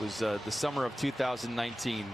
It was uh, the summer of 2019,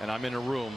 and I'm in a room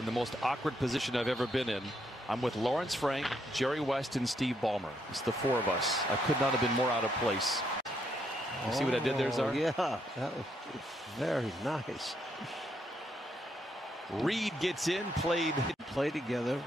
in the most awkward position I've ever been in. I'm with Lawrence Frank, Jerry West, and Steve Ballmer. It's the four of us. I could not have been more out of place. You see what I did there, Czar? Oh, Yeah, that was very nice. Reed gets in, played. Play together,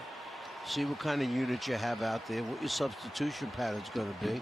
see what kind of unit you have out there, what your substitution pattern's going to be.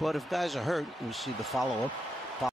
But if guys are hurt, we see the follow-up.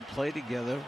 Play together,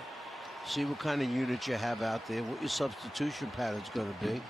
see what kind of unit you have out there, what your substitution pattern's going to be.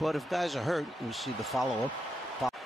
But if guys are hurt, we see the follow-up.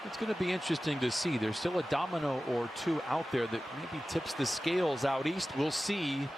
It's going to be interesting to see. There's still a domino or two out there that maybe tips the scales out east. We'll see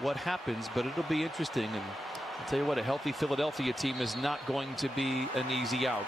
what happens, but it'll be interesting. And I'll tell you what, a healthy Philadelphia team is not going to be an easy out.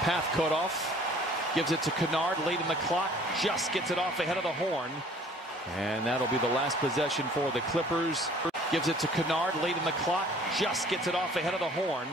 Path cut off. Gives it to Kennard late in the clock. Just gets it off ahead of the horn. And that'll be the last possession for the Clippers. Gives it to Kennard late in the clock. Just gets it off ahead of the horn.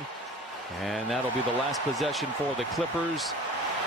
And that'll be the last possession for the Clippers.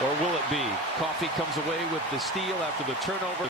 Or will it be? Coffey comes away with the steal after the turnover.